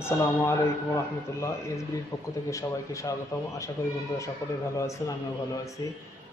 আসসালামু আলাইকুম রহমতুল্লাহ এসবির পক্ষ থেকে সবাইকে স্বাগতম। আশা করি বন্ধুরা সকলেই ভালো আছেন, আমিও ভালো আছি।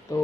তো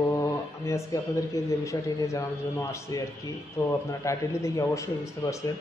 আমি আজকে আপনাদেরকে যে বিষয়টি নিয়ে জানানোর জন্য আসছি আর কি, তো আপনারা টাইটেলটি দেখে অবশ্যই বুঝতে পারছেন।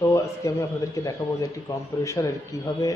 তো আজকে আমি আপনাদেরকে দেখাবো যে একটি কম্প্রেসারের কীভাবে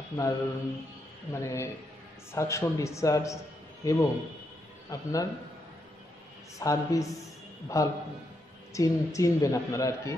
আপনার মানে সাকশন ডিসচার্জ এবং আপনার সার্ভিস ভাল্ব চিন, চিনবেন আপনারা আর কি।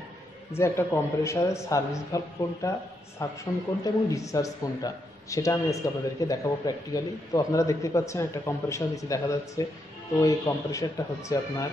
যে একটা কম্প্রেসারের সার্ভিস ভাল্ব কোনটা সাকশন কোনটা এবং ডিসচার্জ কোনটা, সেটা আমি আজকে আপনাদেরকে দেখাবো প্র্যাকটিক্যালি তো আপনারা দেখতে পাচ্ছেন একটা কম্প্রেসার নিচে দেখা যাচ্ছে। তো এই কম্প্রেসারটা হচ্ছে আপনার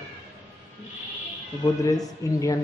গোদরেজ ইন্ডিয়ান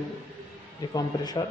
যে কম্প্রেসার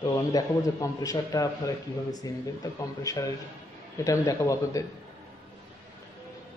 তো আমি দেখাবো যে কম্প্রেসারটা আপনারা কীভাবে চিনবেন। তো কম্প্রেসারের এটা আমি দেখাবো আপনাদের।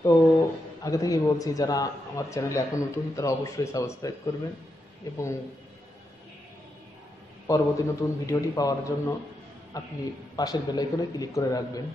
তো আগে থেকেই বলছি, যারা আমার চ্যানেলে এখন নতুন, তারা অবশ্যই সাবস্ক্রাইব করবেন এবং পরবর্তী নতুন ভিডিওটি পাওয়ার জন্য আপনি পাশের বেলাইকনে ক্লিক করে রাখবেন।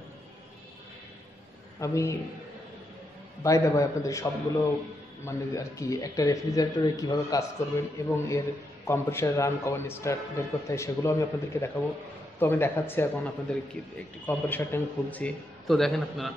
আমি বাই দা বাই আপনাদের সবগুলো মানে আর কি, একটা রেফ্রিজারেটরে কীভাবে কাজ করবেন এবং এর কম্প্রেসার রান কমান স্টার্ট বের করতে হয় সেগুলো আমি আপনাদেরকে দেখাবো। তো আমি দেখাচ্ছি এখন আপনাদের একটি কম্প্রেসারটা আমি খুলছি। তো দেখেন আপনারা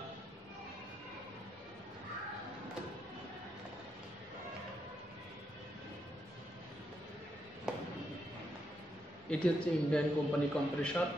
এটি হচ্ছে ইন্ডিয়ান কোম্পানি কম্প্রেসার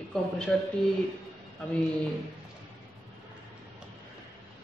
এই কম্প্রেসারটি আমি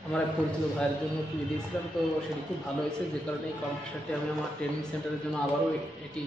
আমার এক পরিচিত ভাইয়ের জন্য কিনে দিয়েছিলাম, তো সেটি খুব ভালো হয়েছে। যে কারণে এই কম্প্রেসারটি আমি আমার ট্রেনিং সেন্টারের জন্য আবারও এটি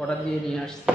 অর্ডার দিয়ে নিয়ে আসছি।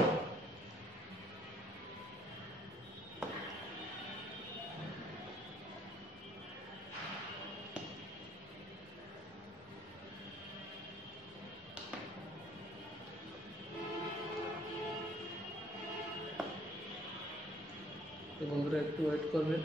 একটু করবেন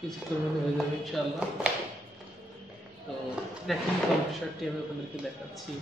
কিছুক্ষণের মধ্যে হয়ে যাবে তো দেখেন কম্প্রেসারটি আমি আপনাদেরকে দেখাচ্ছি।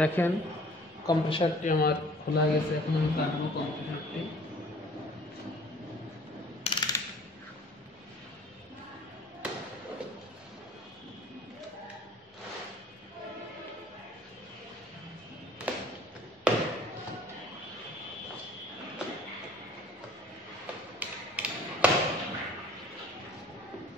দেখেন কম্প্রেসারটি আমার খোলা গেছে, এখন আমি কাটবো কম্প্রেসারটি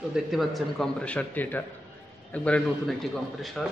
তো দেখতে পাচ্ছেন কম্প্রেসারটি এটা। একবারে নতুন একটি কম্প্রেসার।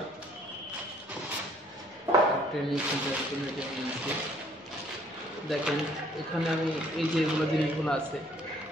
ট্রেনিং সেন্টার নিয়েছি দেখেন, এখানে আমি এই যে এগুলো জিনিসগুলো আছে,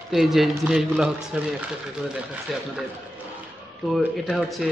তো এই যে জিনিসগুলো হচ্ছে আমি একটা করে দেখাচ্ছি আপনাদের। তো এটা হচ্ছে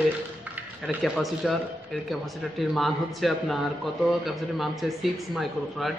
একটা ক্যাপাসিটার এর ক্যাপাসিটারটির মান হচ্ছে আপনার কত? ক্যাপাসিটির মান হচ্ছে সিক্স মাইক্রোফ্রাড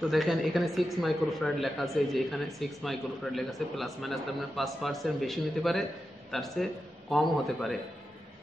তো দেখেন, এখানে সিক্স মাইক্রোফ্রাড লেখা আছে যে এখানে সিক্স মাইক্রোফ্রাড লেখা আছে প্লাস মাইনাস মানে পাঁচ পার্সেন্ট বেশি নিতে পারে, তার চেয়ে কম হতে পারে।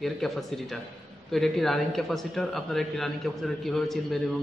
এর ক্যাপাসিটিটা তো এটা একটি রানিং ক্যাপাসিটার আপনারা একটি রানিং ক্যাপাসিটার কীভাবে চিনবেন এবং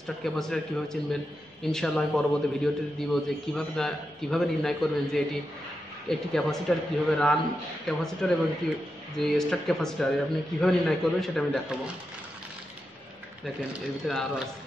স্টার্ট ক্যাপাসিটার কীভাবে চিনবেন, ইনশাআল্লাহ আমি পরবর্তী ভিডিওতে দিব যে কীভাবে কীভাবে নির্ণয় করবেন যে এটি, একটি ক্যাপাসিটার কীভাবে রান ক্যাপাসিটার এবং কি, যে স্টার্ট ক্যাপাসিটার আপনি কীভাবে নির্ণয় করবেন সেটা আমি দেখাবো। দেখেন, এর ভিতরে আরও আছে।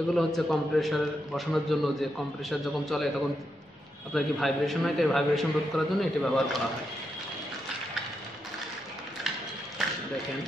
এগুলো হচ্ছে কম্প্রেসার বসানোর জন্য যে কম্প্রেসার যখন চলে তখন আপনার কি ভাইব্রেশন হয়? তাই ভাইব্রেশন রোধ করার জন্য এটি ব্যবহার করা হয়। দেখেন।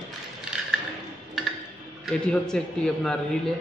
এটি হচ্ছে একটি আপনার রিলে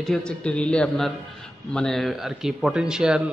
এটি হচ্ছে একটি রিলে আপনার মানে আর কি পটেনশিয়াল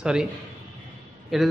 সরি এটা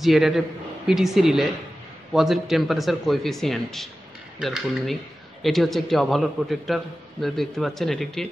জি, এটা একটা PTC relay positive temperature coefficient যার ফুল মিনিং এটি হচ্ছে একটি ওভারলোড প্রোটেক্টর দেখতে পাচ্ছেন, এটি একটি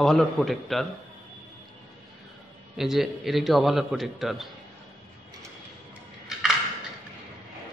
ওভারলোড প্রোটেক্টর এই যে, এটি একটি ওভারলোড প্রোটেক্টর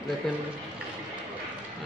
দেখেন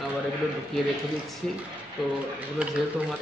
আবার এগুলো ঢুকিয়ে রেখে দিচ্ছি। তো এগুলো যেহেতু আমার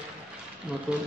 নতুন,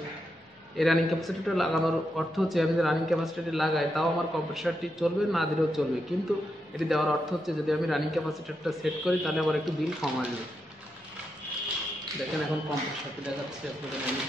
এই রানিং ক্যাপাসিটিটা লাগানোর অর্থ হচ্ছে আমি যে রানিং ক্যাপাসিটি লাগাই, তাও আমার কম্প্রেসারটি চলবে, না দিলেও চলবে। কিন্তু এটি দেওয়ার অর্থ হচ্ছে যদি আমি রানিং ক্যাপাসিটারটা সেট করি, তাহলে আবার একটু বিল কম আসবে দেখেন এখন কম্প্রেসারটি দেখাচ্ছি আপনাদের আমি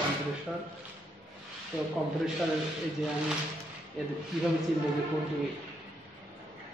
কম্প্রেসর তো কম্প্রেসরের এই যে আমি এদের কীভাবে চিনব যে কোনটি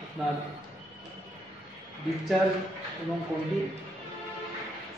আপনার ডিসচার্জ এবং কোনটি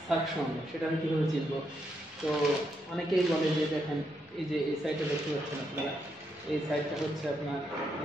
সাকশন, সেটা আমি কীভাবে চিনব? তো অনেকেই বলে যে দেখেন, এই যে এই সাইডটা দেখতে পাচ্ছেন আপনারা, এই সাইডটা হচ্ছে আপনার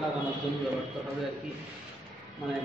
লাগানোর জন্য ব্যবহার করা হবে আর কি মানে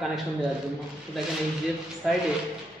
কানেকশন দেওয়ার জন্য। তো দেখেন এই যে সাইডে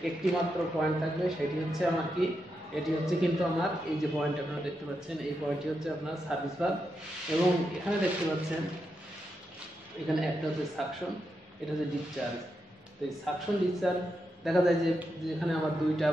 একটি মাত্র পয়েন্ট থাকবে, সেটি হচ্ছে আমার কি এটি হচ্ছে কিন্তু আমার এই যে পয়েন্ট আপনারা দেখতে পাচ্ছেন, এই পয়েন্টটি হচ্ছে আপনার সার্ভিস ভাল্ব এবং এখানে দেখতে পাচ্ছেন, এখানে একটা হচ্ছে সাকশন এটা হচ্ছে ডিসচার্জ তো এই সাকশন ডিসচার্জ দেখা যায় যে যেখানে আমার দুইটা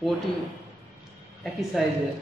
পোর্টই একই সাইজের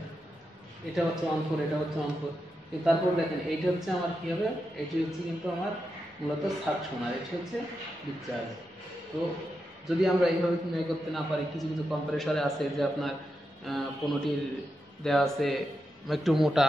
এটা হচ্ছে অন ফোর এটা হচ্ছে অন ফোর তারপর দেখেন, এইটা হচ্ছে আমার কী হবে? এটি হচ্ছে কিন্তু আমার মূলত সাকশন আর এটি হচ্ছে ডিসচার্জ তো যদি আমরা এইভাবে করতে না পারি, কিছু কিছু কম্প্রেসরে আছে যে আপনার কোনোটির দেওয়া আছে একটু মোটা,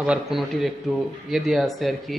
আবার কোনোটির একটু ইয়ে দেওয়া আছে আর কি।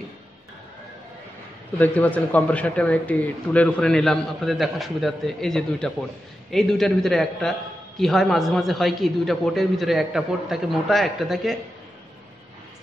তো দেখতে পাচ্ছেন কম্প্রেসারটা আমি একটি টুলের উপরে নিলাম, আপনাদের দেখার সুবিধার্থে। এই যে দুইটা পোর্ট এই দুইটার ভিতরে একটা কি হয়, মাঝে মাঝে হয় কি, দুইটা পোর্টের ভিতরে একটা পোর্ট থাকে মোটা, একটা থাকে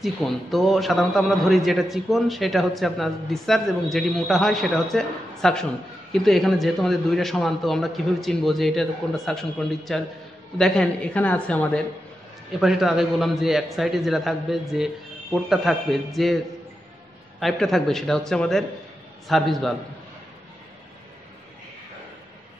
চিকন। তো সাধারণত আমরা ধরি যেটা চিকন, সেটা হচ্ছে আপনার ডিসচার্জ এবং যেটি মোটা হয়, সেটা হচ্ছে সাকশন কিন্তু এখানে যেহেতু আমাদের দুইটা সমান, তো আমরা কীভাবে চিনবো যে এটা কোনটা সাকশন কোন ডিসচার্জ দেখেন, এখানে আছে আমাদের, এপাশে তো আগে বললাম যে এক সাইডে যেটা থাকবে, যে পোর্টটা থাকবে, যে পাইপটা থাকবে, সেটা হচ্ছে আমাদের সার্ভিস বাল্ব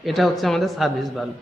এটা হচ্ছে আমাদের সার্ভিস বাল্ব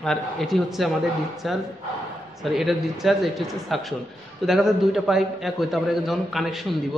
আর এটি হচ্ছে আমাদের ডিসচার্জ সরি এটা ডিসচার্জ এটি হচ্ছে সাকশন তো দেখা যাচ্ছে দুইটা পাইপ এক হইতে আমরা যখন কানেকশন দিব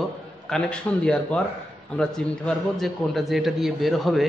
কানেকশন দেওয়ার পর আমরা চিনতে পারব যে কোনটা যেটা দিয়ে বের হবে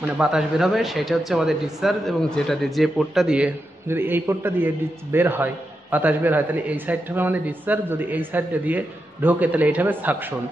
মানে বাতাস বের হবে, সেটা হচ্ছে আমাদের ডিসচার্জ এবং যেটা দিয়ে যে পোর্টটা দিয়ে যদি এই পোর্টটা দিয়ে বের হয়, বাতাস বের হয়, তাহলে এই সাইডটা হবে আমাদের ডিসচার্জ যদি এই সাইডটা দিয়ে ঢোকে, তাহলে এইটা হবে সাকশন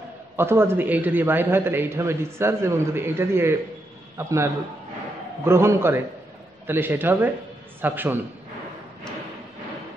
অথবা যদি এইটা দিয়ে বাইরে হয়, তাহলে এইটা হবে ডিসচার্জ এবং যদি এইটা দিয়ে আপনার গ্রহণ করে, তাহলে সেটা হবে সাকশন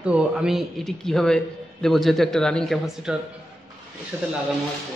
তো আমি এটি কীভাবে দেবো? যেহেতু একটা রানিং ক্যাপাসিটার এর সাথে লাগানো আছে।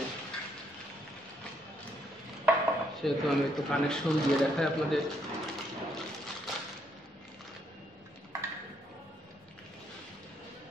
সেহেতু আমি একটু কানেকশন দিয়ে দেখাই আপনাদের।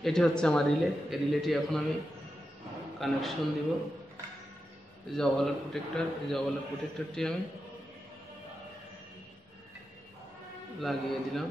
এটি হচ্ছে আমার রিলে এই রিলেটি এখন আমি কানেকশন দিব। অভালার প্রোটেক্টর এই অভালার প্রোটেক্টরটি আমি লাগিয়ে দিলাম।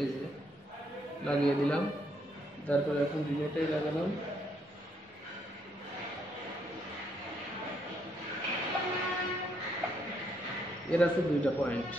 এই যে লাগিয়ে দিলাম, তারপরে এখন রিলেটাই লাগালাম। এর আছে দুইটা পয়েন্ট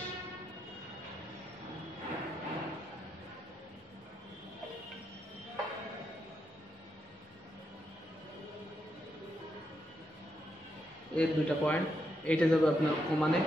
এর দুইটা পয়েন্ট এইটা যাবে আপনার ওমানে।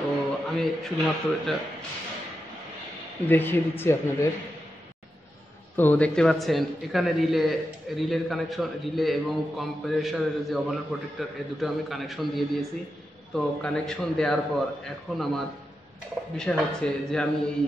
তো আমি শুধুমাত্র এটা দেখিয়ে দিচ্ছি আপনাদের। তো দেখতে পাচ্ছেন, এখানে রিলে রিলের কানেকশন রিলে এবং কম্প্রেসারের যে ওভারলোড প্রোটেক্টর এই দুটো আমি কানেকশন দিয়ে দিয়েছি। তো কানেকশন দেওয়ার পর এখন আমার বিষয় হচ্ছে যে আমি এই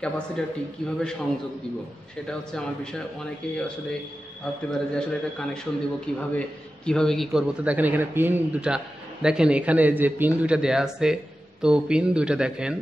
ক্যাপাসিটারটি কীভাবে সংযোগ দিব? সেটা হচ্ছে আমার বিষয়। অনেকেই আসলে ভাবতে পারে যে আসলে এটা কানেকশন দিব কীভাবে কীভাবে কি করব? তো দেখেন এখানে পিন দুটা। দেখেন এখানে যে পিন দুইটা দেয়া আছে, তো পিন দুইটা দেখেন।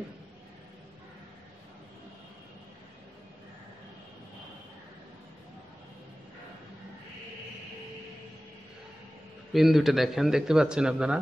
পিন দুইটা দেখেন, দেখতে পাচ্ছেন আপনারা?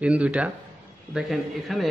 পিন দুইটা। দেখেন, এখানে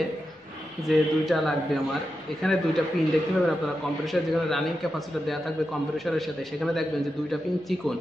যে দুইটা লাগবে আমার, এখানে দুইটা পিন দেখতে পাবেন আপনারা। কম্প্রেসার যেখানে রানিং ক্যাপাসিটার দেওয়া থাকবে কম্প্রেসারের সাথে, সেখানে দেখবেন যে দুইটা পিন চিকন।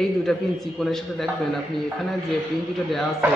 এই দুইটা পিন চিকনের সাথে দেখবেন আপনি এখানে যে পিন দুটো দেওয়া আছে,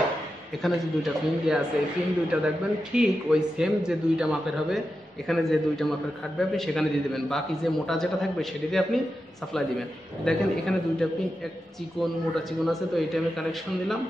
এখানে যে দুইটা পিন দেওয়া আছে, এই পিন দুইটা দেখবেন ঠিক ওই সেম যে দুইটা মাপের হবে, এখানে যে দুইটা মাপের খাটবে আপনি সেখানে দিয়ে দেবেন। বাকি যে মোটা যেটা থাকবে সেটি দিয়ে আপনি সাপ্লাই দিবেন। দেখেন, এখানে দুইটা পিন এক চিকন, মোটা চিকন আছে, তো এইটা আমি কানেকশন দিলাম।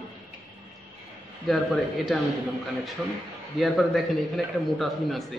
দেওয়ার পরে এটা আমি দিলাম কানেকশন দেওয়ার পরে দেখেন এখানে একটা মোটা পিন আছে।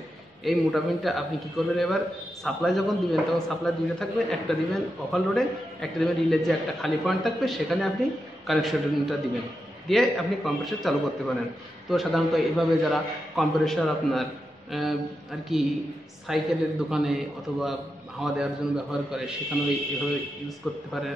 এই মোটা পিনটা আপনি কি করবেন এবার? সাপ্লাই যখন দিবেন, তখন সাপ্লাই দুইটা থাকবে, একটা দিবেন ওভারলোডে একটা দেবেন রিলের যে একটা খালি পয়েন্ট থাকবে, সেখানে আপনি কানেকশনটা দিবেন। দিয়ে আপনি কম্প্রেসার চালু করতে পারেন। তো সাধারণত এইভাবে যারা কম্প্রেসার আপনার আর কি সাইকেলের দোকানে অথবা হাওয়া দেওয়ার জন্য ব্যবহার করে, সেখানেও এইভাবে ইউজ করতে পারে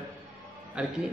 আর কি।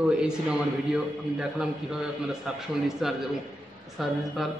তো এই ছিল আমার ভিডিও আমি দেখালাম কীভাবে আপনারা সাবসন ডিসচার্জ এবং সার্ভিস ভালো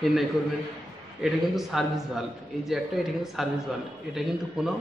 নির্ণয় করবেন। এটা কিন্তু সার্ভিস ভাল্ব এই যে একটা, এটা কিন্তু সার্ভিস ভাল্ব এটা কিন্তু কোনো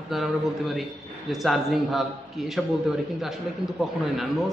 আপনার আমরা বলতে পারি যে চার্জিং ভাল্ব কি, এসব বলতে পারি। কিন্তু আসলে কিন্তু কখনোই না। নো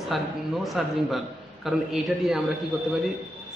নো চার্জিং ভাল্ব কারণ এইটা দিয়ে আমরা কি করতে পারি?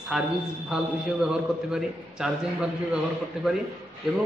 সার্ভিস ভাল্ব হিসেবে ব্যবহার করতে পারি চার্জিং ভাল্ব হিসেবে ব্যবহার করতে পারি এবং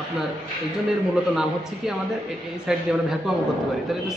আপনার, এই জন্য এর মূলত নাম হচ্ছে কি আমাদের এই সাইড দিয়ে আমরা ভ্যাকুয়াম করতে পারি। তাহলে তো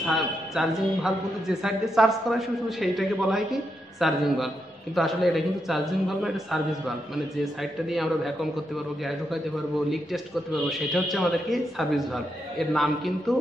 চার্জিং ভাল্ব বলতে যে সাইড দিয়ে চার্জ করা হয় সবসময় সেইটাকে বলা হয় কি? চার্জিং ভাল্ব কিন্তু আসলে এটা কিন্তু চার্জিং ভাল্ব না, এটা সার্ভিস ভাল্ব মানে যে সাইডটা দিয়ে আমরা ভ্যাকুয়াম করতে পারব গ্যাস ঢোকাতে পারব লিক টেস্ট করতে পারব, সেটা হচ্ছে আমাদের কি? সার্ভিস ভাল্ব এর নাম কিন্তু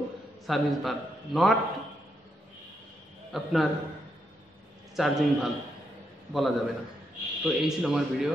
সার্ভিস ভাল্ব নট আপনার চার্জিং ভাল্ব বলা যাবে না। তো এই ছিল আমার ভিডিও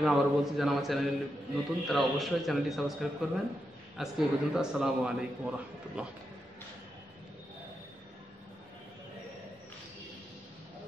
আমি আবারও বলছি, যারা আমার চ্যানেল নতুন, তারা অবশ্যই চ্যানেলটি সাবস্ক্রাইব করবেন। আজকে এই পর্যন্ত, আসসালামু আলাইকুম রহমতুল্লাহ।